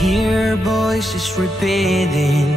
Hear voices repeating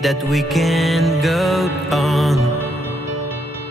that we can't go on.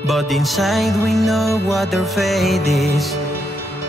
But inside we know what our fate is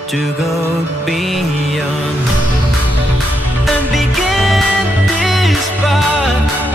to go beyond. And begin this path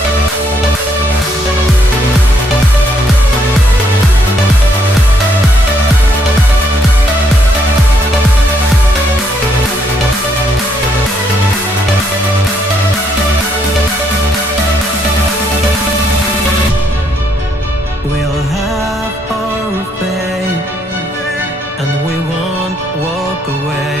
the way.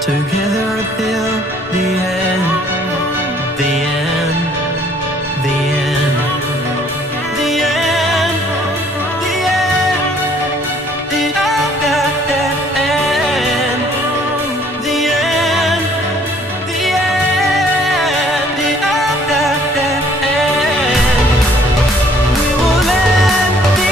Together till the end, the end.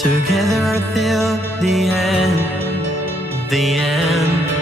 Together till the end, the end.